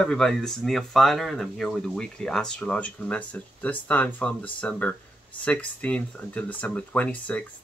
everybody, this is Nia Fyler and I'm here with a weekly astrological message, this time from December 16th until December 26th.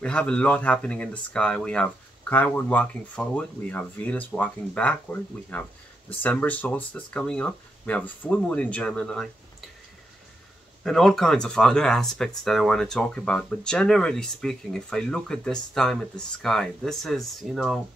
We have a lot happening in the sky. We have Chiron walking forward, we have Venus walking backward, we have December solstice coming up, we have a full moon in Gemini, and all kinds of other aspects that I want to talk about. But generally speaking, if I look at this time at the sky, this is, you know,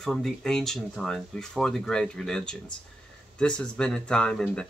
from the ancient times, before the great religions. This has been a time in the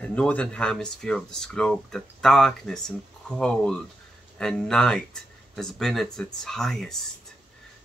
uh, northern hemisphere of this globe that darkness and cold and night has been at its highest.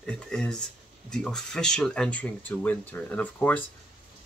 It is the official entering to winter, and of course,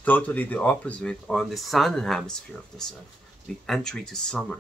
totally the opposite on the southern hemisphere of this earth, the entry to summer.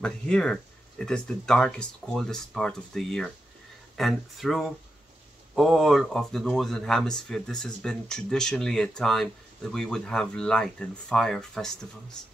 But here, it is the darkest, coldest part of the year, and through all of the northern hemisphere, this has been traditionally a time that we would have light and fire festivals.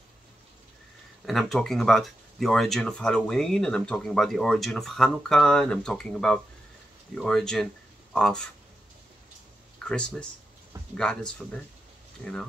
And I'm talking about the origin of Halloween, and I'm talking about the origin of Hanukkah, and I'm talking about the origin of Christmas. God has forbid, you know.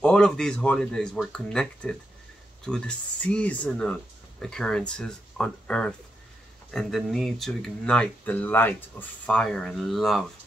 All of these holidays were connected to the seasonal occurrences on earth and the need to ignite the light of fire and love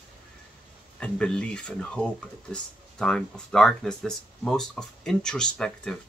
and belief and hope at this time of darkness, this most of introspective,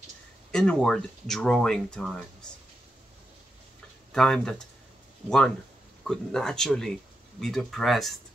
inward drawing times. Time that one could naturally be depressed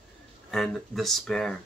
and despair.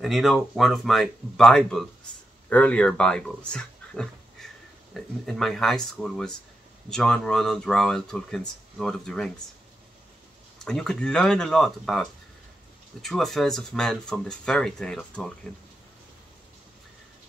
And you know, one of my Bibles, earlier Bibles, in, in my high school was John Ronald Reuel Tolkien's Lord of the Rings. And you could learn a lot about the true affairs of men from the fairy tale of Tolkien.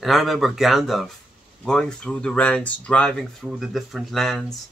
And I remember Gandalf going through the ranks, driving through the different lands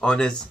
on his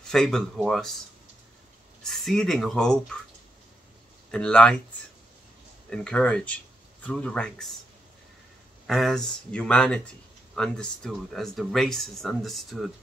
fable horse, seeding hope and light and courage through the ranks as humanity understood, as the races understood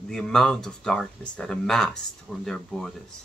the amount of darkness that amassed on their borders.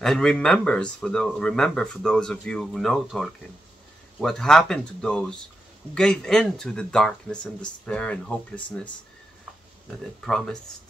And remembers for those, remember for those of you who know Tolkien, what happened to those who gave in to the darkness and despair and hopelessness that it promised.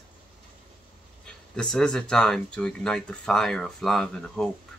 This is a time to ignite the fire of love and hope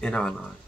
in our lives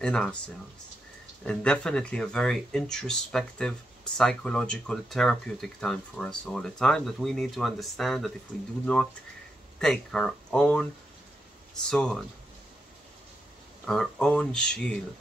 in ourselves. And definitely a very introspective, psychological, therapeutic time for us all. the time that we need to understand that if we do not take our own sword, our own shield,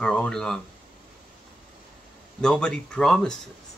our own love, nobody promises,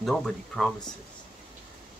nobody promises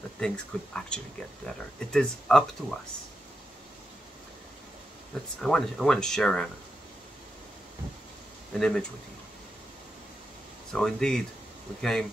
that things could actually get better. It is up to us Let's. I want to. I want to share a, an image with you. So indeed, we came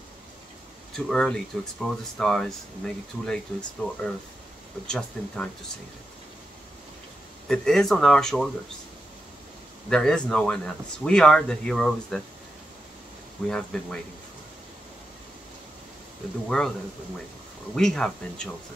too early to explore the stars, and maybe too late to explore Earth, but just in time to save it. It is on our shoulders. There is no one else. We are the heroes that we have been waiting for. That the world has been waiting for. We have been chosen.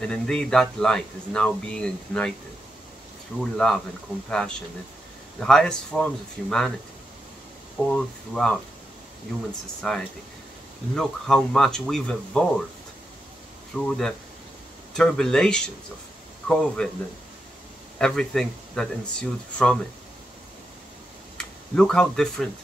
And indeed, that light is now being ignited through love and compassion the highest forms of humanity all throughout human society. Look how much we've evolved through the turbulations of COVID and everything that ensued from it. Look how different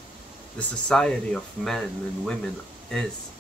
the society of men and women is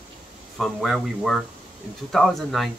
from where we were in 2019.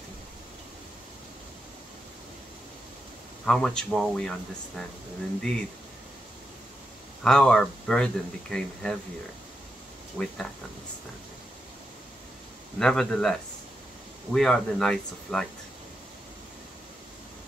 How much more we understand, and indeed, how our burden became heavier with that understanding. Nevertheless, we are the knights of light.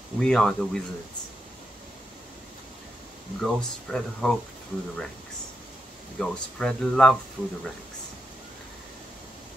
We are the wizards. Go spread hope through the ranks. Go spread love through the ranks.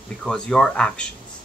Because your actions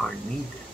are needed.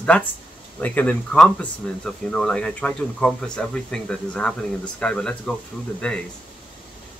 So that's like an encompassment of, you know, like I try to encompass everything that is happening in the sky, but let's go through the days.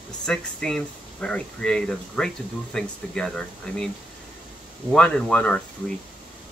The 16th, very creative, great to do things together. I mean, one and one are three.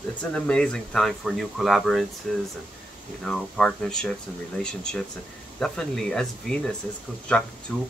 It's an amazing time for new collaborances and you know partnerships and relationships and definitely as Venus is conjunct to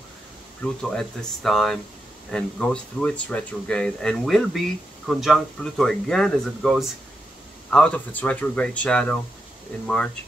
Pluto at this time and goes through its retrograde and will be conjunct Pluto again as it goes out of its retrograde shadow in March.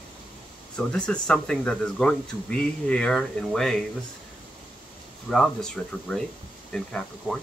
So this is something that is going to be here in waves throughout this retrograde in Capricorn.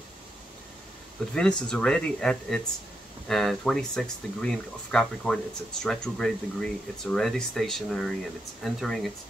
But Venus is already at its uh, 26th degree of Capricorn. It's its retrograde degree. It's already stationary and it's entering its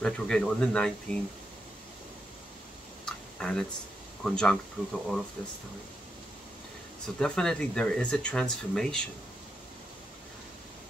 retrograde on the 19th. And it's conjunct Pluto all of this time. So definitely there is a transformation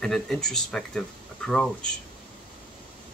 and an introspective approach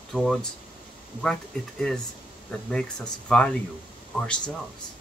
towards what it is that makes us value ourselves.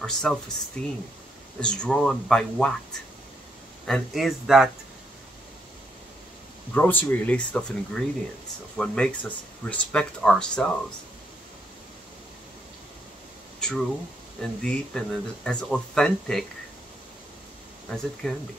Our self-esteem is drawn by what? And is that grocery list of ingredients of what makes us respect ourselves true and deep and as authentic as it can be?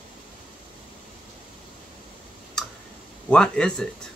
What is it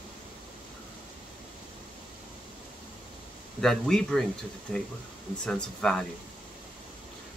that we bring to the table in sense of value?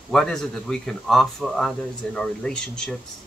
What is it that we can offer others in our relationships?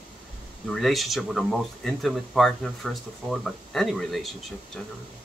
The relationship with our most intimate partner, first of all, but any relationship generally.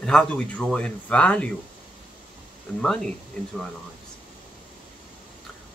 And how do we draw in value and money into our lives?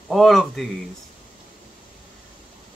All of these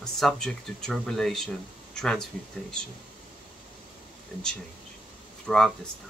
are subject to turbulation, transmutation, and change throughout this time.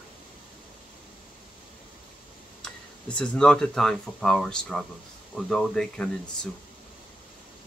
This is not a time for power struggles, although they can ensue.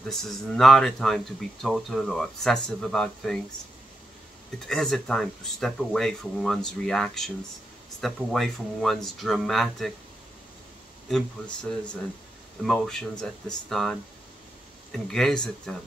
This is not a time to be total or obsessive about things. It is a time to step away from one's reactions, step away from one's dramatic impulses and emotions at this time, and gaze at them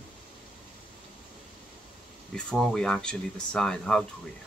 before we actually decide how to react.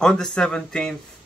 On the 17th,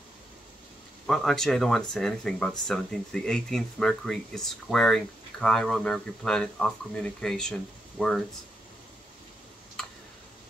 well, actually, I don't want to say anything about the 17th. The 18th, Mercury is squaring Chiron, Mercury planet of communication, words,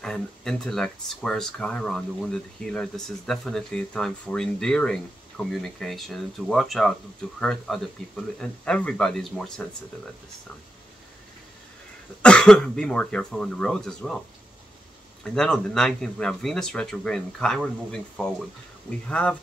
and intellect squares Chiron, the wounded healer. This is definitely a time for endearing communication and to watch out to hurt other people. And everybody is more sensitive at this time. Be more careful on the roads as well. And then on the 19th, we have Venus retrograde and Chiron moving forward. We have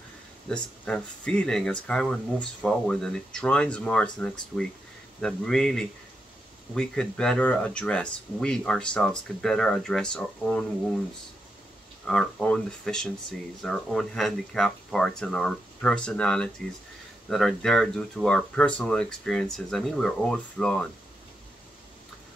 this uh, feeling as Chiron moves forward and it trines Mars next week that really we could better address, we ourselves could better address our own wounds, our own deficiencies, our own handicapped parts, and our personalities that are there due to our personal experiences. I mean, we're all flawed.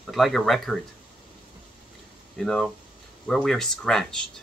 But like a record, you know, where we are scratched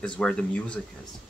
is where the music is.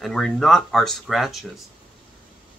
And we're not our scratches,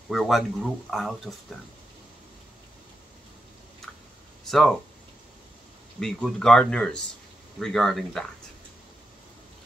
we're what grew out of them. So, be good gardeners regarding that.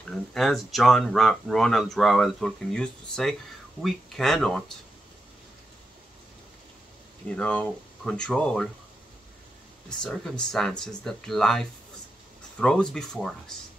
And as John Ra Ronald Reuel Tolkien used to say, we cannot, you know, control the circumstances that life throws before us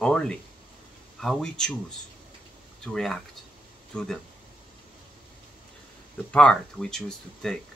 only how we choose to react to them. The part we choose to take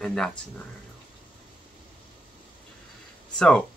in that scenario. So,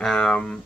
um,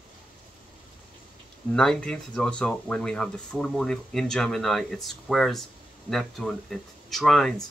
19th is also when we have the full moon in Gemini. It squares Neptune, it trines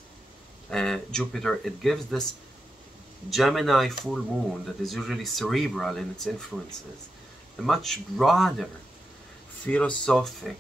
uh, Jupiter. It gives this Gemini full moon that is usually cerebral in its influences a much broader philosophic,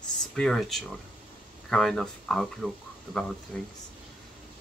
spiritual kind of outlook about things.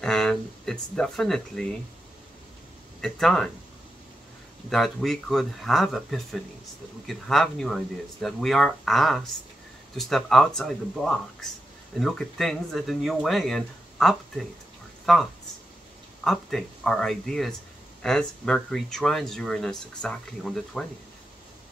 And it's definitely a time that we could have epiphanies, that we could have new ideas, that we are asked to step outside the box and look at things in a new way and update our thoughts, update our ideas as Mercury trines Uranus exactly on the 20th.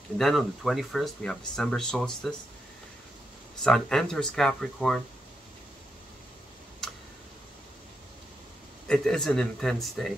And then on the 21st, we have December solstice. Sun enters Capricorn. it is an intense day.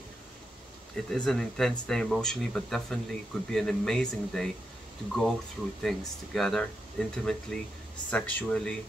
It is an intense day emotionally, but definitely it could be an amazing day to go through things together, intimately, sexually,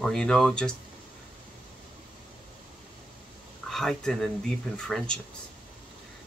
or you know, just heighten and deepen friendships.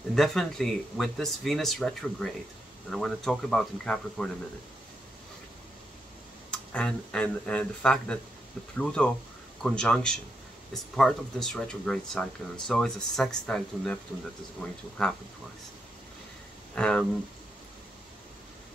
And definitely with this Venus retrograde, and I want to talk about in Capricorn in a minute, and, and, and the fact that the Pluto conjunction is part of this retrograde cycle, and so is a sextile to Neptune that is going to happen us. Um,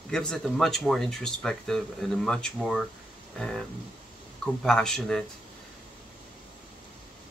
gives it a much more introspective and a much more um, compassionate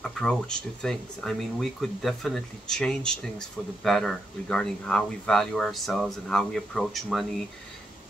approach to things. I mean, we could definitely change things for the better regarding how we value ourselves and how we approach money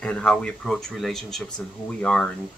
and how we approach relationships and who we are and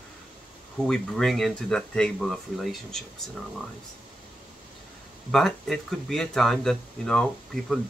who we bring into that table of relationships in our lives. But it could be a time that, you know, people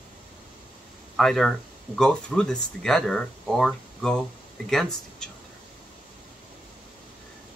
either go through this together or go against each other.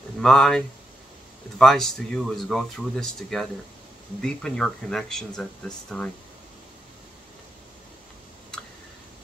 And my advice to you is go through this together. Deepen your connections at this time.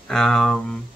Um,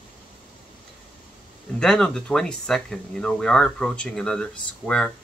and then on the 22nd, you know, we are approaching another square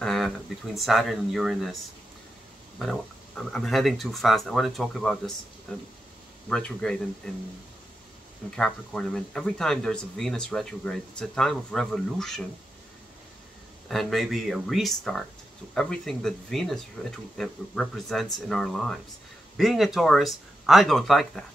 uh, between Saturn and Uranus. But I, am heading too fast. I want to talk about this um, retrograde in, in, in Capricorn. I mean, every time there's a Venus retrograde, it's a time of revolution and maybe a restart to everything that Venus represents in our lives. Being a Taurus, I don't like that.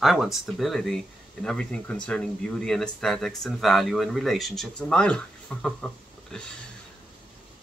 I want stability in everything concerning beauty and aesthetics and value and relationships in my life.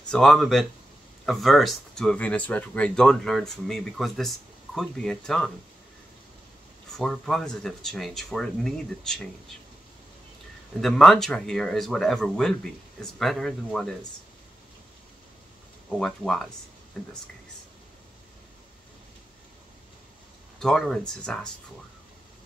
so I'm a bit averse to a Venus retrograde. Don't learn from me because this could be a time for a positive change, for a needed change. And the mantra here is whatever will be is better than what is, or what was in this case. Tolerance is asked for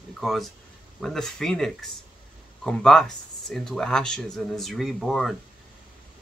because when the phoenix combusts into ashes and is reborn,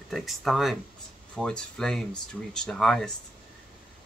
it takes time for its flames to reach the highest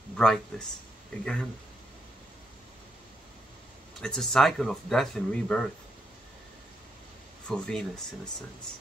brightness again. It's a cycle of death and rebirth for Venus in a sense.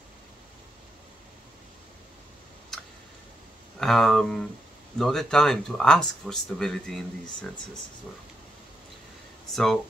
Um, not a time to ask for stability in these senses as well. So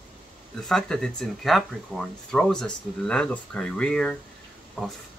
the fact that it's in Capricorn throws us to the land of career, of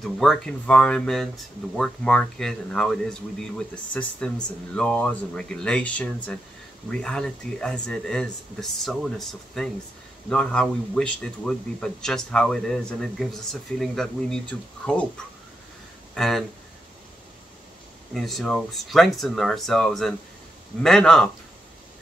the work environment, the work market, and how it is we deal with the systems and laws and regulations and reality as it is, the sowness of things not how we wished it would be, but just how it is. And it gives us a feeling that we need to cope and you know strengthen ourselves and man up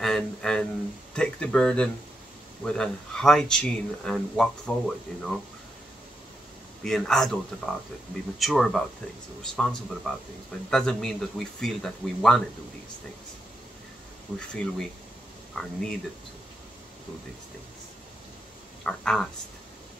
and and take the burden with a high chin and walk forward. You know, be an adult about it, be mature about things, and responsible about things. But it doesn't mean that we feel that we want to do these things. We feel we are needed to do these things are asked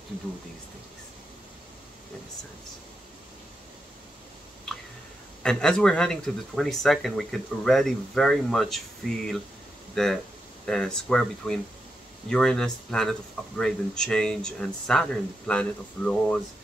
to do these things, in a sense. And as we're heading to the 22nd, we could already very much feel the uh, square between Uranus, planet of upgrade and change, and Saturn, the planet of laws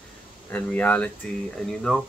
and reality. And you know,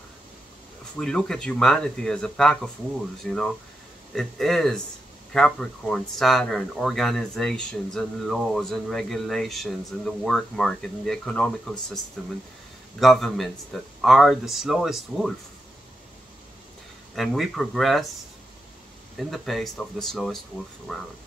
if we look at humanity as a pack of wolves, you know, it is Capricorn, Saturn, organizations and laws and regulations and the work market and the economical system and governments that are the slowest wolf. And we progress in the pace of the slowest wolf around.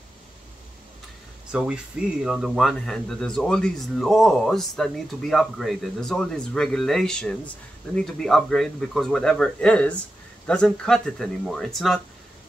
So we feel on the one hand that there's all these laws that need to be upgraded. There's all these regulations that need to be upgraded because whatever is doesn't cut it anymore. It's not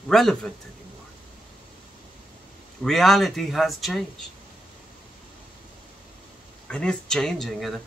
relevant anymore reality has changed. And it's changing and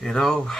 you know,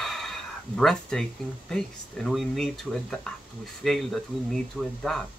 breathtaking pace. And we need to adapt. We feel that we need to adapt.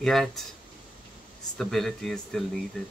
Yet, stability is still needed.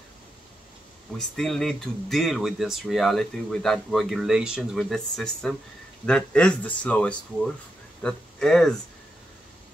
We still need to deal with this reality, with that regulations, with this system that is the slowest wolf, that is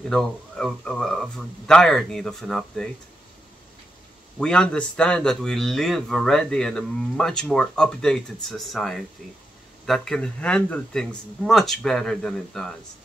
you know, of, of, of dire need of an update. We understand that we live already in a much more updated society that can handle things much better than it does.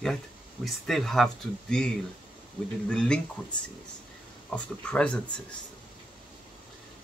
Yet we still have to deal with the delinquencies of the present system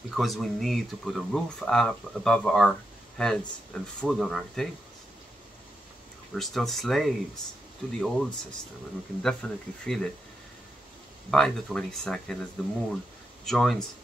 because we need to put a roof up above our heads and food on our tables. We're still slaves to the old system and we can definitely feel it by the 22nd as the moon joins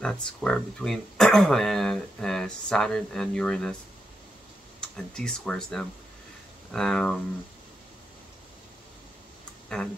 that square between uh, uh, Saturn and Uranus and T squares them. Um, and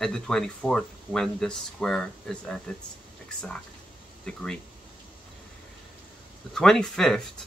at the 24th, when this square is at its exact degree. The 25th,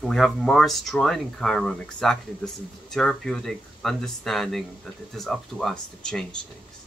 we have Mars trining Chiron exactly. This is the therapeutic understanding that it is up to us to change things.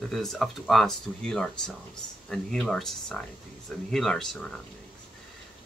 It is up to us to heal ourselves and heal our societies and heal our surroundings.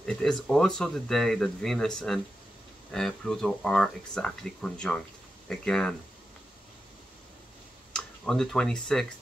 It is also the day that Venus and uh, Pluto are exactly conjunct again. On the 26th,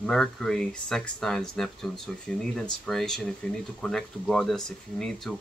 Mercury sextiles Neptune. So if you need inspiration, if you need to connect to Goddess, if you need to,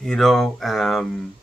you know, um,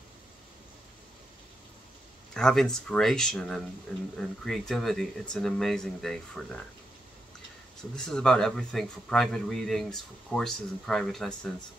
have inspiration and, and, and creativity, it's an amazing day for that. So this is about everything for private readings, for courses and private lessons.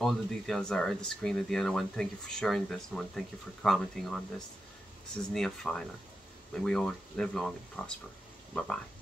All the details are at the screen at the end. I want to thank you for sharing this. I want to thank you for commenting on this. This is Nia Fyler. May we all live long and prosper. Bye bye.